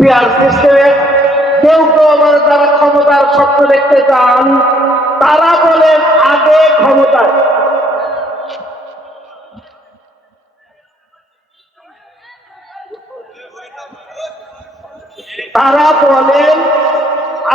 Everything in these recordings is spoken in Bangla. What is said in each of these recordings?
পিয়ার সিস্টেমে কেউ কেউ আবার যারা ক্ষমতার স্বপ্ন দেখতে চান, তারা বলেন আগে ক্ষমতায়। তারা বলেন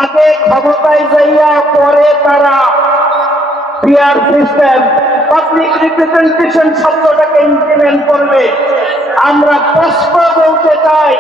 আগে ক্ষমতায় যাইয়া পরে তারা P R system public representation শব্দটাকে ইমপ্লিমেন্ট করবে। আমরা প্রশ্ন বলতে চাই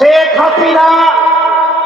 শেখ হাসিনা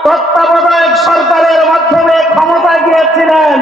তত্ত্বাবধায়ক সরকারের মাধ্যমে ক্ষমতা গিয়েছিলেন।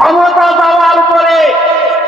ক্ষমতা দেওয়ার পরে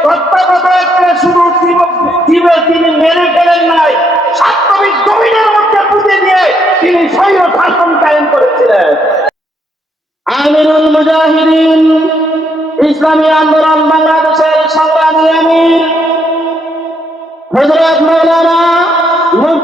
তত্ত্বাবধায়ককে শুধু জীবে তিনি মেরে ফেলেন নাই। সাতবিক জমিনের মধ্যে পুঁতে দিয়ে তিনি স্বৈর শাসন কায়েম করেছিলেন। আমিরুল মুজাহিদিন, ইসলামী আন্দোলন বাংলাদেশের সংগ্রামী আমির। হজরত মৌলানা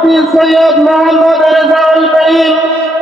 মুফতি সৈয়দ মোহাম্মদ রেজাউল করিম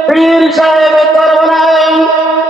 পীর সাহেব করবনায়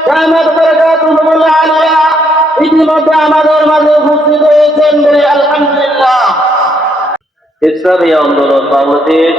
কামত বরকাতুল্লাহ আলিয়া ইতিমধ্যে আমাদের মাঝে উপস্থিত হয়েছেন বলে আলহামদুলিল্লাহ। ইসলামী আন্দোলন বাংলাদেশ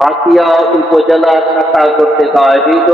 হাতিয়া উপজেলা শাখা কর্তৃক আয়োজিত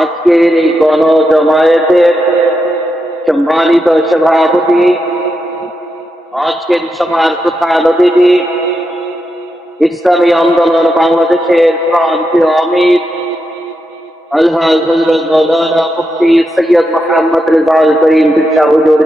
আজকের এই গণজমায়েতের সম্মানিত সভাপতি, আজকের সভার প্রধান অতিথি ইসলামী আন্দোলন বাংলাদেশের প্রান্তীয়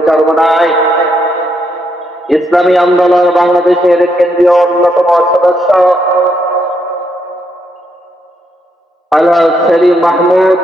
চরমনায়। ইসলামী আন্দোলন বাংলাদেশের কেন্দ্রীয় অন্যতম সদস্য আলহাজ মাহমুদ।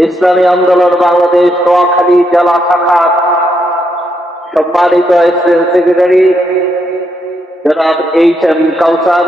ইসলামী আন্দোলন বাংলাদেশ নোয়াখালী জেলা শাখার সম্মানিত সেক্রেটারি জনাব এইচ এম কাউসার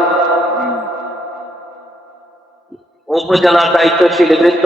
উপজেলা দায়িত্বশীল বৃন্দ,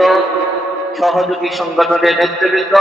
সহযোগী সংগঠনের নেতৃবৃন্দ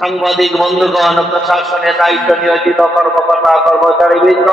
সাংবাদিক বন্ধুগণ, প্রশাসনের দায়িত্ব নিয়োজিত কর্মকর্তা কর্মচারী বৃন্দ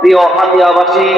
প্রিয় হাতিয়াবাসী,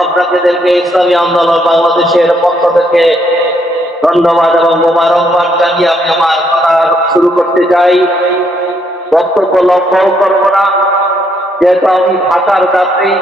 আপনাদেরকে ইসলামী আন্দোলন বাংলাদেশের পক্ষ থেকে ধন্যবাদ এবং মোবারকবাদ জানিয়ে আমি আমার কথা শুরু করতে চাই। বক্তব্য লম্বাও করব না। যেহেতু আমি ঢাকার যাত্রী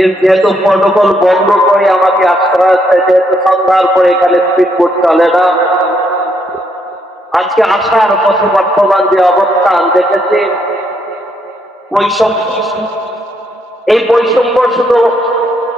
এর যেহেতু প্রটোকল বন্ধ করে আমাকে আসতে হচ্ছে যেহেতু সন্ধ্যার পরে এখানে স্পিড বোট চলে না। আজকে আসার পথে বর্তমান যে অবস্থান দেখেছি, বৈষম্য। এই বৈষম্য শুধু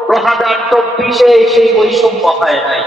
দু হাজার চব্বিশে সেই বৈষম্য হয় নাই।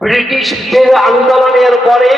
ব্রিটিশদের আন্দোলনের পরে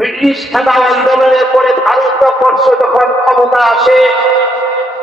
ব্রিটিশ খেদা আন্দোলনের পরে ভারতবর্ষ যখন ক্ষমতা আসে,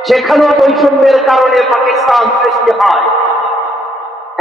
সেখানেও বৈষম্যের কারণে পাকিস্তান সৃষ্টি হয়।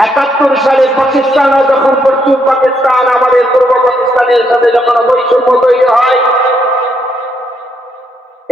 একাত্তর সালে পাকিস্তান যখন পশ্চিম পাকিস্তান, আমাদের পূর্ব পাকিস্তানের সাথে যখন বৈষম্য তৈরি হয়,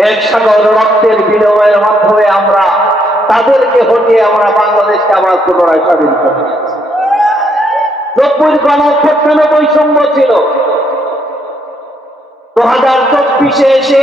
এক সাগর রক্তের বিনিময়ের মাধ্যমে আমরা তাদেরকে হটিয়ে আমরা বাংলাদেশকে আবার পুনরায় স্বাধীন করে নিয়েছি নব্বই গণ বৈষম্য ছিল। দু হাজার চব্বিশে এসে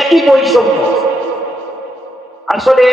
একই বৈষম্য। আসলে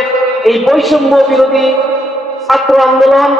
এই বৈষম্য বিরোধী ছাত্র আন্দোলন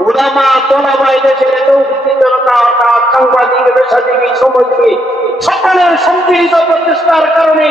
উলামা তোলামা এদেশের তৌহিদি জনতা অর্থাৎ সাংবাদিক পেশাজীবী শ্রমজীবী সকলের সম্মিলিত প্রচেষ্টার কারণে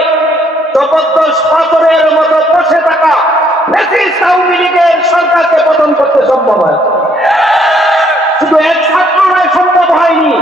জবরদস্ত পাথরের মতো বসে থাকা আওয়ামী লীগের সরকারকে পতন করতে সম্ভব হয়েছে শুধু এক ছাত্র নয়, সম্ভব হয়নি।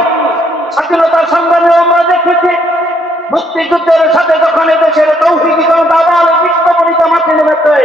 স্বাধীনতা সংগ্রামে আমরা দেখেছি মুক্তিযুদ্ধের সাথে যখন এদেশের তৌহিদি জনতা আবার বিশ্বপরিতা মাঠে নেমেছে,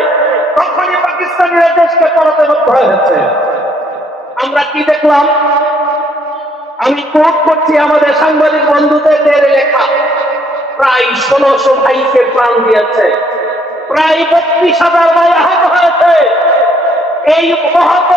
তখনই পাকিস্তানিরা দেশকে পড়াতে বাধ্য হয়েছে। আমরা কি দেখলাম? আমি কোট করছি আমাদের সাংবাদিক বন্ধুদের লেখা। প্রায় ষোলোশো ভাইকে প্রাণ দিয়েছে। প্রায় বত্রিশ হাজার ভাই আহত হয়েছে। এই মহত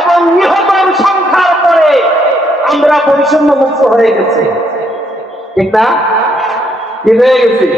এবং নিহতের সংখ্যার পরে আমরা বৈষম্য মুক্ত হয়ে গেছি। ঠিক না? কি হয়ে গেছি?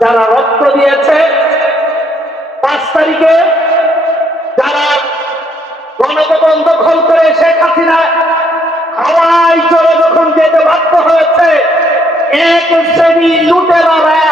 যারা রক্ত দিয়েছে, পাঁচ তারিখে যারা গণভবন দখল করে শেখ হাসিনা হাওয়াই চলে যখন যেতে বাধ্য হয়েছে, এক শ্রেণি লুটেরারা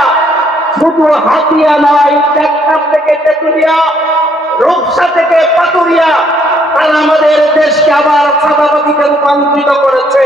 শুধু হাতিয়া নয় টেকনাফ থেকে তেতুলিয়া রূপসা থেকে পাতুরিয়া তারা আমাদের দেশকে আবার সাদাবাদীতে রূপান্তরিত করেছে।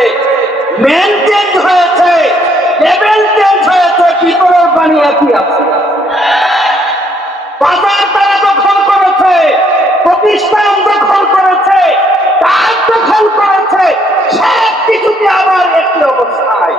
অবস্থায়।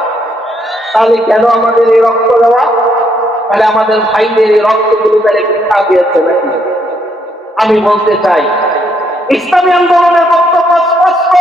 তাহলে কেন আমাদের এই রক্ত দেওয়া? তাহলে আমাদের ভাইদের এই রক্তগুলো তাহলে বৃথা দিয়েছে নাকি? আমি বলতে চাই, ইসলামী আন্দোলনের বক্তব্য স্পষ্ট।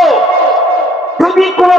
যদি কোন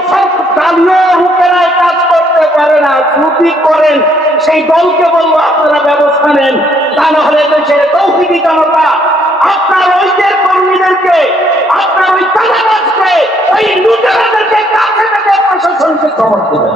দলীয় কাজ করতে পারে না, যদি করেন, সেই দলকে বলব আপনারা ব্যবস্থা নেন। তা না হলে দেশের তৌহিদি জনতা, আপনার ঐক্যের কর্মীদেরকে, আপনার ওই তালাবাজকে ওই লুটেরাদেরকে কাছে থেকে প্রশাসনকে খবর দেবেন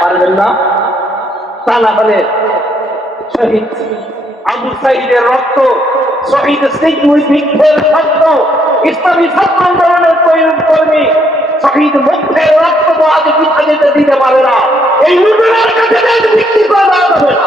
পারবেন না? তা না হলে শহীদ আবু সাইদের রক্ত, শহীদ বৃক্ষের শব্দ ইসলামী ছাত্র আন্দোলনের তৈরি কর্মী শহীদ মুখের রক্ত তো আজ যেতে দিতে পারে না। এই লুটেরার কাছে বিক্রি করে যাবে না।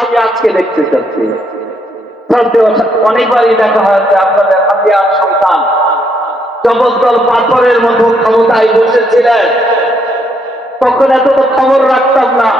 আমি আজকে দেখতে চাচ্ছি অনেকবারই দেখা হয়েছে আপনাদের হাতিয়ার সন্তান। জগদ্দল পাথরের মতো ক্ষমতায় বসেছিলেন। তখন এত তো খবর রাখতাম না।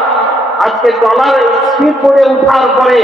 আজকে ডলার স্পিড করে উঠার পরে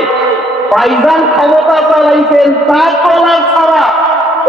বাইজান ক্ষমতা চালাইছেন, তার ডলার ছাড়া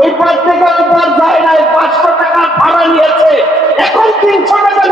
এপার থেকে ওপার যায় নাই, পাঁচশো টাকা ভাড়া নিয়েছে। এখন তিনশো টাকা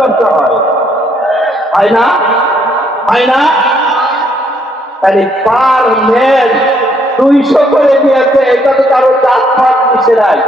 ব্যবসা হয়? হয় না? হয় না? তাহলে পার দুইশো করে দিয়েছে, এটা তো কারও জাত পাত মিশে নাই।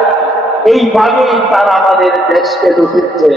এইভাবেই তারা আমাদের দেশকে লুটেছে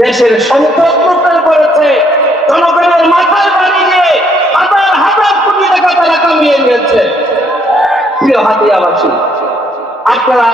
দেশের সম্পদ করেছে, জনগণের মাথায় বাড়ি কোটি টাকা তারা কামিয়ে নিয়েছে প্রিয় হাতিয়াবাসী আপনারা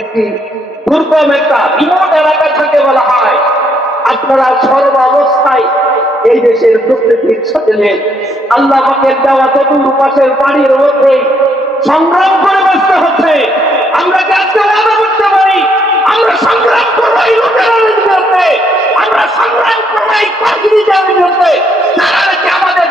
একটি দুর্গম একটা বিমোট এলাকা থাকে বলা হয়, আপনারা সর্ব অবস্থায় এই দেশের প্রকৃতির সাথে আল্লাহ পাকের দেওয়া চতুর্পাশের বাড়ির মধ্যে সংগ্রাম করে বসতে হচ্ছে, আমরা আজকে ওয়াদা করতে পারি, আমরা সংগ্রাম করব এই বিরুদ্ধে আমরা সংগ্রাম করব এই পাখিদের আমাদের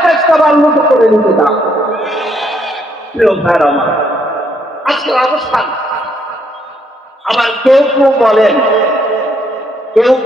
কেউ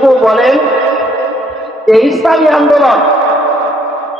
কেউ বলেন ইসলামী আন্দোলন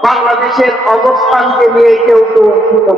বাংলাদেশের অবস্থানকে নিয়ে কেউ কেউ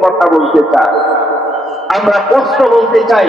কথা বলতে চায়। আমরা প্রশ্ন বলতে চাই,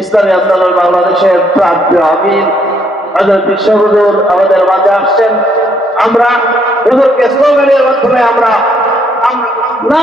ইসলামী আন্দোলন বাংলাদেশের প্রাপ্য আমির হজরত বিশ্বহুজুর আমাদের মাঝে আসছেন। আমরা হুজুরকে স্লোগানের মাধ্যমে আমরা আমরা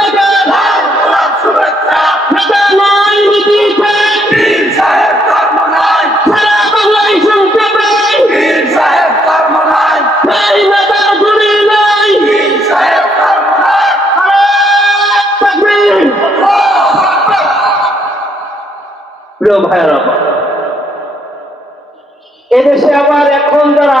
এদেশে আবার এখন যারা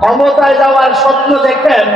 ক্ষমতায় যাওয়ার স্বপ্ন দেখেন,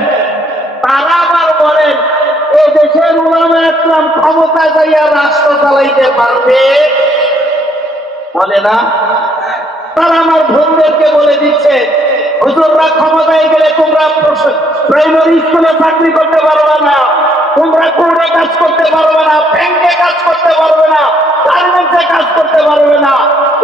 তারা আবার বলেন এই দেশের উলামা ইসলাম ক্ষমতায় যাইয়া রাষ্ট্র চালাইতে পারবে? বলে না। তারা আমার বন্ধুদেরকে বলে দিচ্ছে, হুজুররা ক্ষমতায় গেলে তোমরা প্রাইমারি স্কুলে চাকরি করতে পারবে না। তোমরা কোর্টে কাজ করতে পারবে না, ব্যাংকে কাজ করতে পারবে না, গার্মেন্টসে কাজ করতে পারবে না।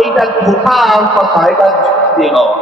এইটা ভুখাল কথা এটা যুক্তি নয়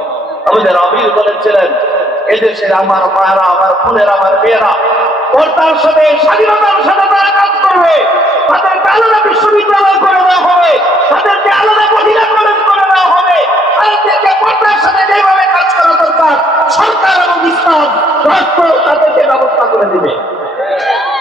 আমাদের অমির বলেছিলেন, এদেশের আমার মায়েরা, আমার বোনেরা, আমার মেয়েরা, কর্তার সাথে, স্বাধীনতার সাথে তারা কাজ করবে। তাদেরকে আলাদা বিশ্ববিদ্যালয় করে দেওয়া হবে। তাদেরকে আলাদা মহিলা কলেজ করে দেওয়া হবে। তাদেরকে কর্তার সাথে যেভাবে কাজ করা দরকার, সরকার এবং ইসলাম রাষ্ট্র তাদেরকে ব্যবস্থা করে দিবে।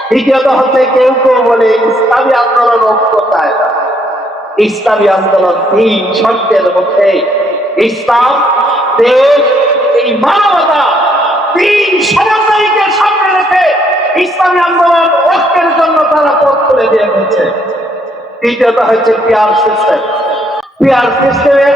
দ্বিতীয়ত হচ্ছে কেউ কেউ বলে, ইসলামী আন্দোলন ঐক্য ইসলামী আন্দোলন তিন শর্তের মধ্যে। ইসলাম, দেশ, এই মানবতা, তিন সামনে রেখে ইসলামী আন্দোলন ঐক্যের জন্য তারা পথ খুলে দিয়ে গেছে তৃতীয়ত হচ্ছে পিয়ার সিস্টেম। পিয়ার সিস্টেমে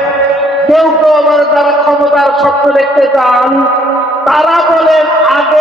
কেউ কেউ আবার যারা ক্ষমতার স্বপ্ন দেখতে চান, তারা বলেন, আগে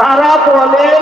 তারা বলেন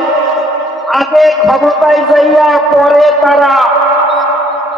আগে ক্ষমতায় যাইয়া পরে তারা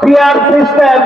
P R system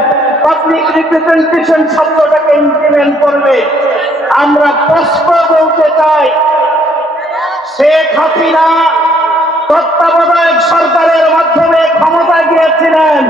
public representation শব্দটাকে ইমপ্লিমেন্ট করবে। আমরা স্পষ্ট বলতে চাই, শেখ হাসিনা তত্ত্বাবধায়ক সরকারের মাধ্যমে ক্ষমতা গিয়েছিলেন।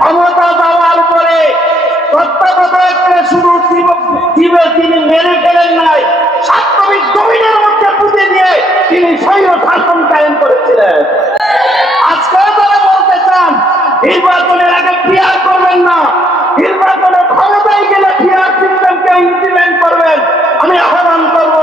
ক্ষমতা দেওয়ার পরে তত্ত্বাবধায়ককে শুধু জীবে তিনি মেরে ফেলেন নাই সাতবিক জমিনের মধ্যে পুঁতে দিয়ে তিনি স্বৈর শাসন কায়েম করেছিলেন। আজকেও তারা বলতে চান, নির্বাচনের আগে পিয়ার করবেন না? নির্বাচনের ক্ষমতায় গেলে পিয়ার সিস্টেমকে ইমপ্লিমেন্ট করবেন? আমি আহ্বান করব,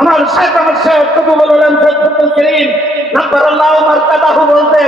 আমার শেখ আমার শেখ কবু বললেন শেখুল করিম নাম্বার আল্লাহ আমার কাটাহু বলতে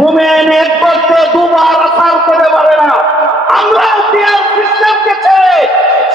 মুমেন এক করতে দুবার আসার করে পারে না। আমরা পিয়ার সিস্টেমকে ছেড়ে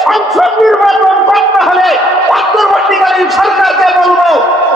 সংসদ নির্বাচন করতে হলে অন্তর্বর্তীকালীন সরকারকে বলব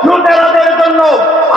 লুটেরাদের জন্য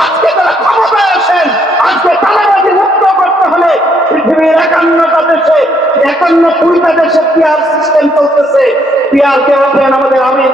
আজকে তারা ক্ষমতায় আসেন আজকে তালাবাজি মুক্ত করতে হলে পৃথিবীর একান্নটা দেশে, একান্ন কুড়িটা দেশে পিয়ার সিস্টেম চলতেছে। পিয়ার কে হবেন আমাদের আমি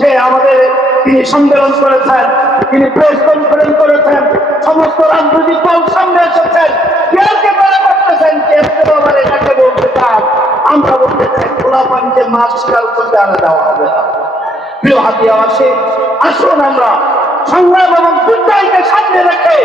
সে আমাদের তিনি সম্মেলন করেছেন, তিনি প্রেস কনফারেন্স করেছেন, সমস্ত রাজনৈতিক দল সামনে এসেছেন। পিয়ারকে তারা করতেছেন কে আবার এটাকে বলতে চান। আমরা বলতে চাই খোলা পানিতে মাছ শিকার করতে আনা দেওয়া হবে প্রিয় হাতিয়াবাসী, আসুন আমরা সংগ্রাম এবং দুর্দায়কে সামনে রেখে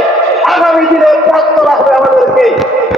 আগামী দিনে পথ তোলা হবে আমাদেরকে।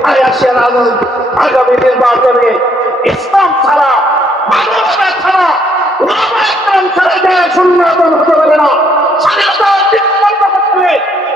আয় আসিয়ান আনন্দ আগামী নির্বাচনে ইসলাম ছাড়া, মানবতা ছাড়া ওলামা ছাড়া দেশ উন্নয়ন হতে পারে না স্বাধীনতা করতে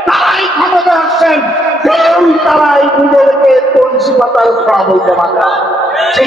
তারাই ক্ষমতা আসছেন। কেউ তারাই নিজেদেরকে তুলসীপাতার কথা বলতে পারে না।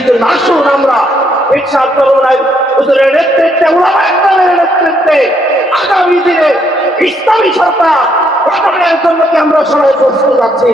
জন্য আসুন আমরা ইচ্ছা করুন হুজুরের নেতৃত্বে ওলামা ইসলামের নেতৃত্বে আগামী দিনে ইসলামী সরকার গঠনের জন্য আমরা সবাই প্রস্তুত আছি?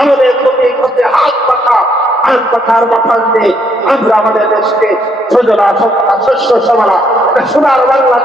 আমাদের প্রতি করতে হাত পাখা, হাত পাখার মাথা দিয়ে আমরা আমাদের দেশকে সজনা সত্তা শস্য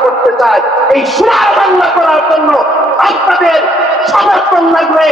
করতে চাই। এই সোনার বাংলা করার জন্য আপনাদের সমর্থন লাগবে,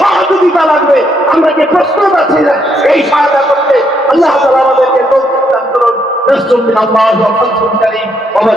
সহযোগিতা লাগবে। আমরা কি প্রস্তুত আছি? এই সহায়তা করতে আল্লাহ আমাদেরকে করুন রাসূলুল্লাহ আল্লাহু কারীম ওয়া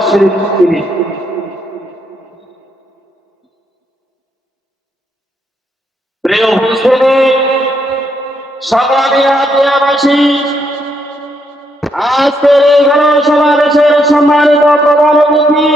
আজকের এই গণসমাবেশের সম্মানিত প্রধান অতিথি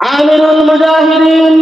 আমিরুল মুজাহিদিন,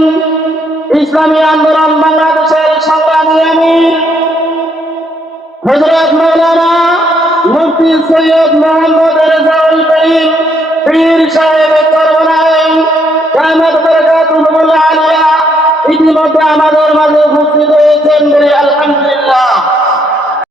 ইসলামী আন্দোলন বাংলাদেশের সংগ্রামী আমির হজরত মৌলানা সৈয়দ মোহাম্মদ রেজাউল করিম পীর সাহেব করবনাই রহমত বরকাতুল্লাহ আলিয়া ইতিমধ্যে আমাদের মাঝে উপস্থিত হয়েছেন বলে আলহামদুলিল্লাহ।